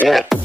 Yeah.